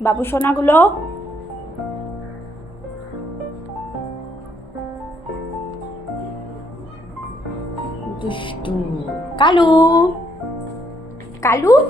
বাবু সোনাগুলো। দুষ্টু। কালু। কালু?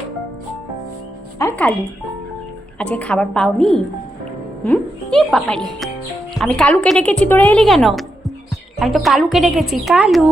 আর কালু আজকে খাবার পাওনি? হুম? পাপারি আমি কালুকে ডেকেছি তোরা এলি কেন? আমি তো কালুকে ডেকেছি। কালু।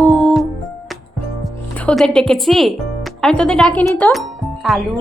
তোদের ডেকেছি? আমি তোদের ডাকিনি তো? কালু।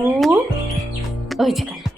ওই যে কালু।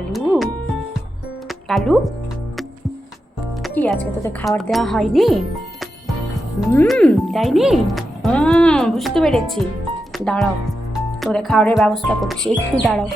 কালু? কালু? কি আজকে তোদের খাবার দেওয়া হয়নি? হুম, তাইনি? হুম, বুঝতে পেরেছি। দাঁড়াও, তোদের খাবারের ব্যবস্থা করছি, একটু দাঁড়াও।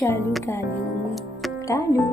কালু কালু কালু।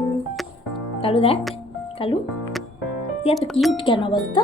কালু দেখ, কালু। তুই এত কিউট কেন বলতো?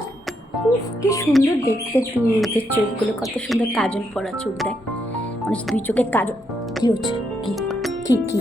কি সুন্দর দেখতে তুই তোর চোখগুলো কত সুন্দর কাজল পরা চোখ দেয় মানে দুই চোখে কাজল। কি হচ্ছে? কি কি কি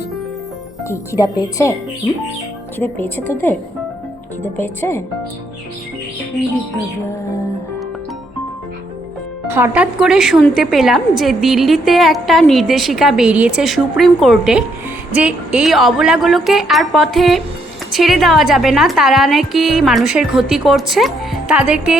কি, খিদা পেয়েছে? হুম? খিদে পেয়েছে তোদের? খিদে পেয়েছে? হঠাৎ করে শুনতে পেলাম যে দিল্লিতে একটা নির্দেশিকা বেরিয়েছে সুপ্রিম কোর্টে যে এই অবলাগুলোকে আর পথে ছেড়ে দেওয়া যাবে না। তারা নাকি মানুষের ক্ষতি করছে। তাদেরকে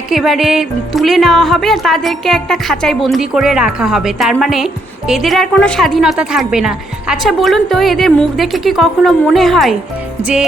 একেবারে তুলে নেওয়া হবে আর তাদেরকে একটা খাঁচায় বন্দি করে রাখা হবে। তার মানে এদের আর কোনো স্বাধীনতা থাকবে না। আচ্ছা বলুন তো, এদের মুখ দেখে কি কখনো মনে হয় যে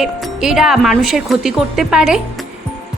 এরা মানুষের ক্ষতি করতে পারে?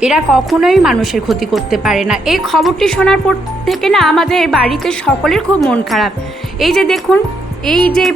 এরা কখনোই মানুষের ক্ষতি করতে পারে না। এই খবরটি শোনার পর থেকে না আমাদের বাড়িতে সকলের খুব মন খারাপ। এই যে দেখুন, এই যে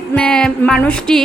মানুষটি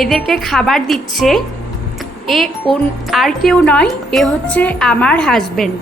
এদেরকে খাবার দিচ্ছে। এ আর কেউ নয়, এ হচ্ছে আমার হাজব্যান্ড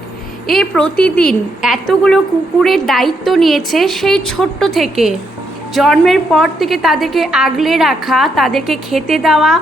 এ প্রতিদিন এতগুলো কুকুরের দায়িত্ব নিয়েছে সেই ছোট্ট থেকে। জন্মের পর থেকে তাদেরকে আগলে রাখা, তাদেরকে খেতে দেওয়া,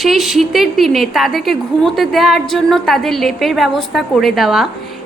সেই শীতের দিনে তাদেরকে ঘুমোতে দেওয়ার জন্য তাদের লেপের ব্যবস্থা করে দেওয়া,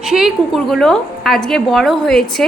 সেই কুকুরগুলো আজকে বড় হয়েছে।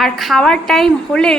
আর খাওয়ার টাইম হলে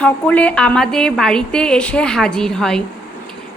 সকলে আমাদের বাড়িতে এসে হাজির হয়।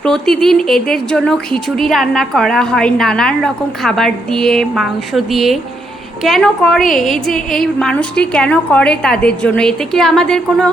প্রতিদিন এদের জন্য খিচুড়ি রান্না করা হয়, নানান রকম খাবার দিয়ে, মাংস দিয়ে। কেন করে? এই যে এই মানুষটি কেন করে তাদের জন্য? এতে কি আমাদের কোনো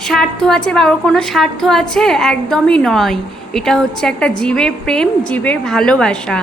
স্বার্থ আছে বা ওর কোনো স্বার্থ আছে? একদমই নয়। এটা হচ্ছে একটা জীবের প্রেম, জীবের ভালোবাসা।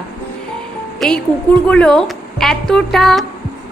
এই কুকুরগুলো এতটা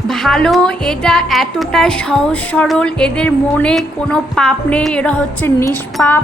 ভালো এটা এতটা সহজ সরল এদের মনে কোনো পাপ নেই, এরা হচ্ছে নিষ্পাপ।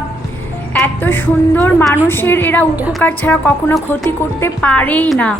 এত সুন্দর মানুষের এরা উপকার ছাড়া কখনো ক্ষতি করতে পারেই না।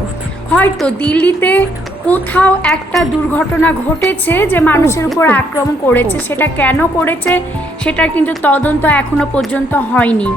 হয়তো দিল্লিতে কোথাও একটা দুর্ঘটনা ঘটেছে যে মানুষের উপর আক্রমণ করেছে সেটা কেন করেছে সেটার কিন্তু তদন্ত এখনও পর্যন্ত হয়নি।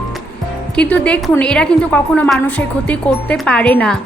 কিন্তু দেখুন এরা কিন্তু কখনো মানুষের ক্ষতি করতে পারে না।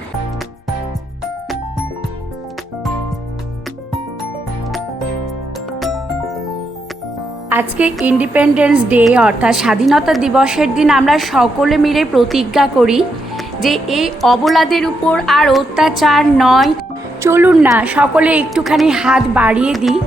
আজকে ইন্ডিপেন্ডেন্স ডে অর্থাৎ স্বাধীনতা দিবসের দিন আমরা সকলে মিলে প্রতিজ্ঞা করি যে এই অবলাদের উপর আর অত্যাচার নয়। চলুন না, সকলে একটুখানি হাত বাড়িয়ে দিই।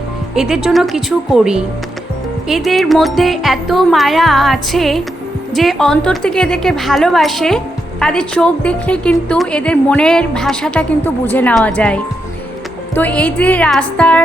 এদের জন্য কিছু করি। এদের মধ্যে এত মায়া আছে যে অন্তর থেকে এদেরকে ভালোবাসে, তাদের চোখ দেখলে কিন্তু এদের মনের ভাষাটা কিন্তু বুঝে নেওয়া যায়। তো এই যে রাস্তার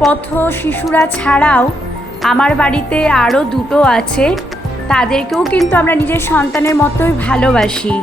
পথ শিশুরা ছাড়াও আমার বাড়িতে আরও দুটো আছে। তাদেরকেও কিন্তু আমরা নিজের সন্তানের মতোই ভালোবাসি।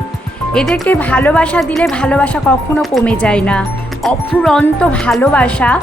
এদেরকে ভালোবাসা দিলে ভালোবাসা কখনো কমে যায় না। অফুরন্ত ভালোবাসা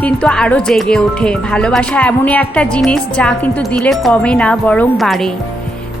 কিন্তু আরও জেগে ওঠে। ভালোবাসা এমনই একটা জিনিস যা কিন্তু দিলে কমে না, বরং বাড়ে।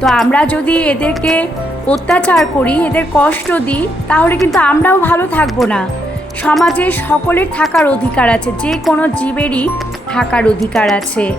তো আমরা যদি এদেরকে অত্যাচার করি, এদের কষ্ট দিই, তাহলে কিন্তু আমরাও ভালো থাকব না। সমাজে সকলের থাকার অধিকার আছে, যে কোনো জীবেরই থাকার অধিকার আছে।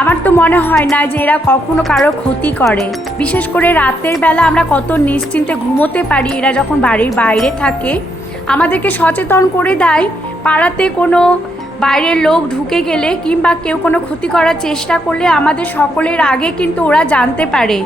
আমার তো মনে হয় না যে এরা কখনো কারও ক্ষতি করে। বিশেষ করে রাতের বেলা আমরা কত নিশ্চিন্তে ঘুমোতে পারি, এরা যখন বাড়ির বাইরে থাকে। আমাদেরকে সচেতন করে দেয়, পাড়াতে কোনো বাইরের লোক ঢুকে গেলে কিংবা কেউ কোনো ক্ষতি করার চেষ্টা করলে আমাদের সকলের আগে কিন্তু ওরা জানতে পারে।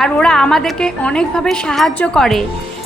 আর ওরা আমাদেরকে অনেকভাবে সাহায্য করে।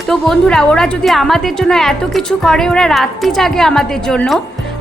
তো বন্ধুরা, ওরা যদি আমাদের জন্য এত কিছু করে, ওরা রাত্রি জাগে আমাদের জন্য,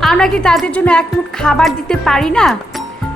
আমরা কি তাদের জন্য এক মুঠ খাবার দিতে পারি না?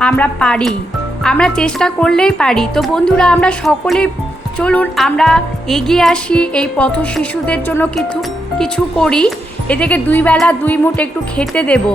আমরা পারি। আমরা চেষ্টা করলেই পারি। তো বন্ধুরা, আমরা সকলেই, চলুন আমরা এগিয়ে আসি এই পথ শিশুদের জন্য কিছু কিছু করি। এদেরকে দুই বেলা দুই মুঠ একটু খেতে দেব।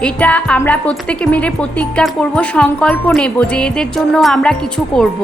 এটা আমরা প্রত্যেকে মিলে প্রতিজ্ঞা করব, সংকল্প নেব যে এদের জন্য আমরা কিছু করব।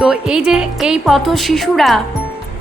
তো এই যে এই পথ শিশুরা,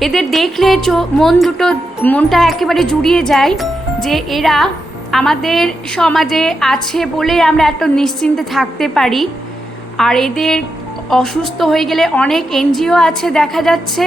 এদের দেখলে মন দুটো, মনটা একেবারে জুড়িয়ে যায় যে এরা আমাদের সমাজে আছে বলে আমরা এত নিশ্চিন্তে থাকতে পারি। আর এদের অসুস্থ হয়ে গেলে অনেক এনজিও আছে দেখা যাচ্ছে।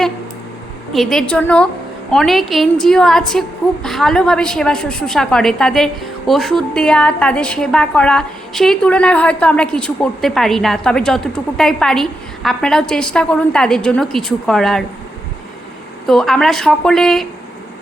এদের জন্য অনেক এনজিও আছে খুব ভালোভাবে সেবা শুশ্রূষা করে। তাদের ওষুধ দেয়া, তাদের সেবা করা, সেই তুলনায় হয়তো আমরা কিছু করতে পারি না। তবে যতটুকুটাই পারি, আপনারাও চেষ্টা করুন তাদের জন্য কিছু করার। তো আমরা সকলে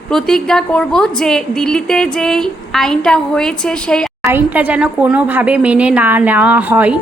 প্রতিজ্ঞা করব যে দিল্লিতে যেই আইনটা হয়েছে, সেই আইনটা যেন কোনোভাবে মেনে না নেওয়া হয়।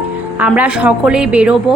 আমরা সকলেই বেরোবো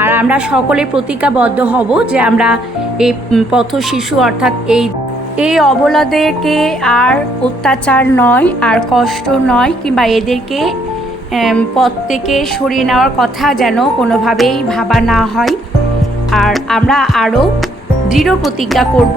আর আমরা সকলে প্রতিজ্ঞাবদ্ধ হব যে আমরা এই পথ শিশু অর্থাৎ এই এই অবলাদেরকে আর অত্যাচার নয়, আর কষ্ট নয়, কিংবা এদেরকে পথ থেকে সরিয়ে নেওয়ার কথা যেন কোনোভাবেই ভাবা না হয়। আর আমরা আরও দৃঢ় প্রতিজ্ঞা করব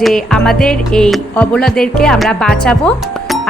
যে আমাদের এই অবলাদেরকে আমরা বাঁচাবো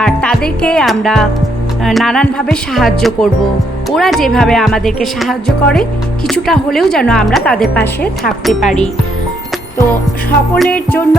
আর তাদেরকে আমরা নানানভাবে সাহায্য করব। ওরা যেভাবে আমাদেরকে সাহায্য করে, কিছুটা হলেও যেন আমরা তাদের পাশে থাকতে পারি। তো সকলের জন্য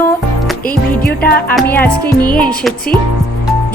এই ভিডিওটা আমি আজকে নিয়ে এসেছি।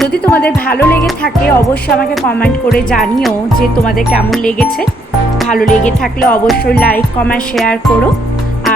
যদি তোমাদের ভালো লেগে থাকে, অবশ্যই আমাকে কমেন্ট করে জানিও যে তোমাদের কেমন লেগেছে। ভালো লেগে থাকলে অবশ্যই লাইক কমেন্ট শেয়ার করো।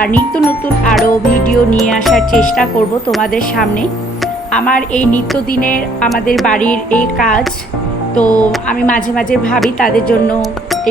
আর নিত্য নতুন আরও ভিডিও নিয়ে আসার চেষ্টা করব তোমাদের সামনে। আমার এই নিত্যদিনের আমাদের বাড়ির এই কাজ, তো আমি মাঝে মাঝে ভাবি তাদের জন্য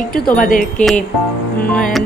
একটু তোমাদেরকে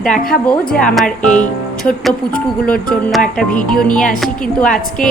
দেখাবো যে আমার এই ছোট্ট পুচকুগুলোর জন্য একটা ভিডিও নিয়ে আসি। কিন্তু আজকে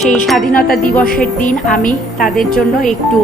সেই স্বাধীনতা দিবসের দিন আমি তাদের জন্য একটু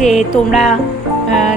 যে তোমরা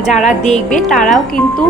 যারা দেখবে তারাও কিন্তু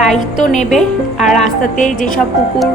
দায়িত্ব নেবে। আর রাস্তাতে যেসব কুকুর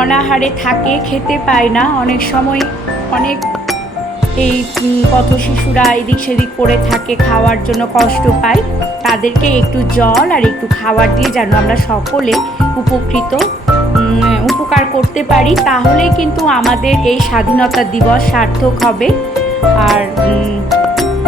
অনাহারে থাকে, খেতে পায় না, অনেক সময় অনেক এই পথ শিশুরা এদিক সেদিক করে থাকে, খাওয়ার জন্য কষ্ট পায়। তাদেরকে একটু জল আর একটু খাবার দিয়ে যেন আমরা সকলে উপকৃত উপকার করতে পারি। তাহলে কিন্তু আমাদের এই স্বাধীনতা দিবস সার্থক হবে। আর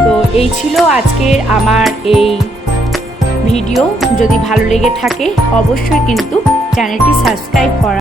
তো এই ছিল আজকের আমার এই ভিডিও যদি ভালো লেগে থাকে অবশ্যই কিন্তু চ্যানেলটি সাবস্ক্রাইব করা।